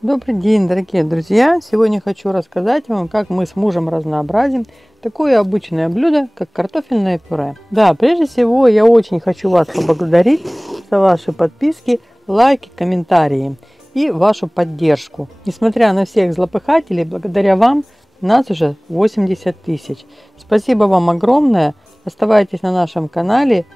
Добрый день, дорогие друзья! Сегодня хочу рассказать вам, как мы с мужем разнообразим такое обычное блюдо, как картофельное пюре. Да, прежде всего я очень хочу вас поблагодарить за ваши подписки, лайки, комментарии и вашу поддержку. Несмотря на всех злопыхателей, благодаря вам нас уже 80 тысяч. Спасибо вам огромное. Оставайтесь на нашем канале.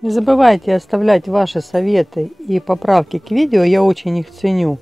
Не забывайте оставлять ваши советы и поправки к видео, я очень их ценю.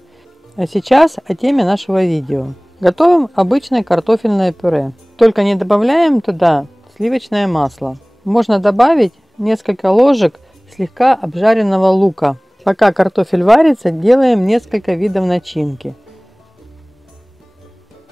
А сейчас о теме нашего видео. Готовим обычное картофельное пюре. Только не добавляем туда сливочное масло. Можно добавить несколько ложек слегка обжаренного лука. Пока картофель варится, делаем несколько видов начинки.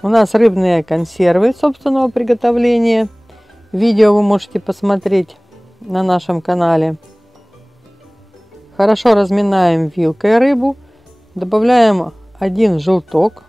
У нас рыбные консервы собственного приготовления. Видео вы можете посмотреть на нашем канале. Хорошо разминаем вилкой рыбу. Добавляем один желток.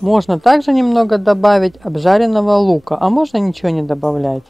Можно также немного добавить обжаренного лука, а можно ничего не добавлять.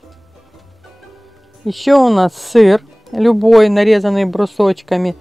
Еще у нас сыр, любой, нарезанный брусочками.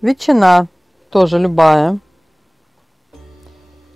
Ветчина, тоже любая.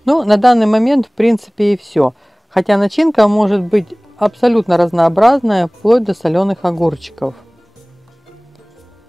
Ну, на данный момент, в принципе, и все. Хотя начинка может быть абсолютно разнообразная, вплоть до соленых огурчиков.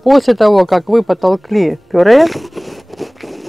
После того, как вы потолкли пюре,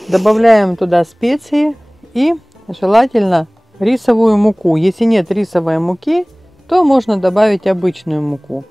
Добавляем туда специи и желательно рисовую муку. Если нет рисовой муки, то можно добавить обычную муку.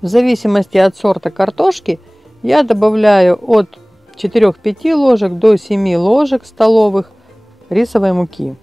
В зависимости от сорта картошки я добавляю от 4-5 ложек до 7 ложек столовых рисовой муки.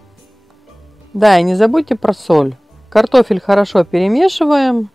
Да, и не забудьте про соль. Картофель хорошо перемешиваем.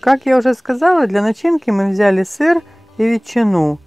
Как я уже сказала, для начинки мы взяли сыр и ветчину.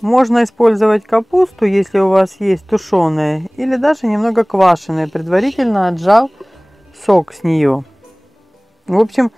Можно использовать капусту, если у вас есть тушеная, или даже немного квашеная, предварительно отжав сок с нее. В общем,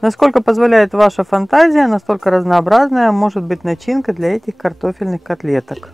насколько позволяет ваша фантазия, настолько разнообразная может быть начинка для этих картофельных котлеток.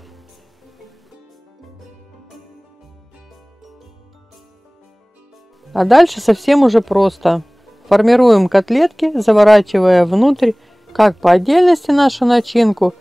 А дальше совсем уже просто. Формируем котлетки, заворачивая внутрь как по отдельности нашу начинку,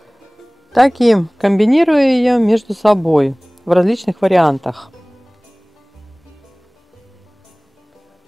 так и комбинируя ее между собой в различных вариантах.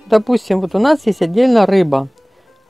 Допустим, вот у нас есть отдельно рыба.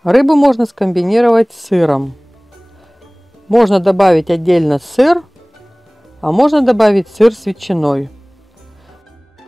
Рыбу можно скомбинировать с сыром. Можно добавить отдельно сыр, а можно добавить сыр с ветчиной.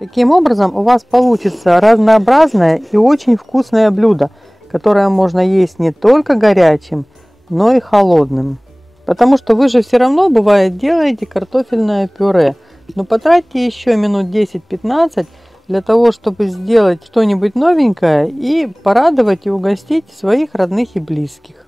Таким образом у вас получится разнообразное и очень вкусное блюдо, которое можно есть не только горячим, но и холодным. Потому что вы же все равно, бывает, делаете картофельное пюре. Но потратьте еще минут 10-15 для того, чтобы сделать что-нибудь новенькое и порадовать и угостить своих родных и близких.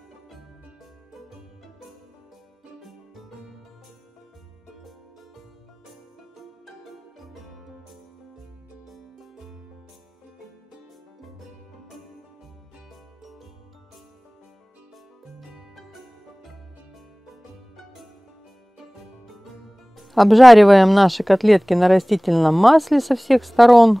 Обжариваем наши котлетки на растительном масле со всех сторон.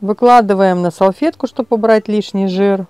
Выкладываем на салфетку, чтобы убрать лишний жир.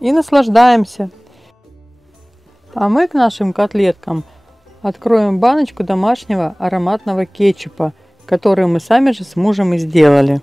И наслаждаемся. А мы к нашим котлеткам откроем баночку домашнего ароматного кетчупа, который мы сами же с мужем и сделали.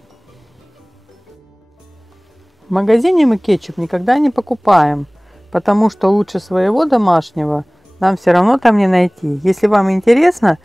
Магазине мы кетчуп никогда не покупаем, потому что лучше своего домашнего нам все равно там не найти. Если вам интересно,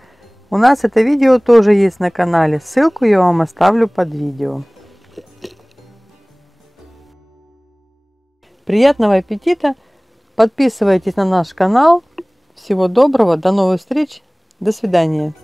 у нас это видео тоже есть на канале. Ссылку я вам оставлю под видео. Приятного аппетита! Подписывайтесь на наш канал. Всего доброго, до новых встреч, до свидания.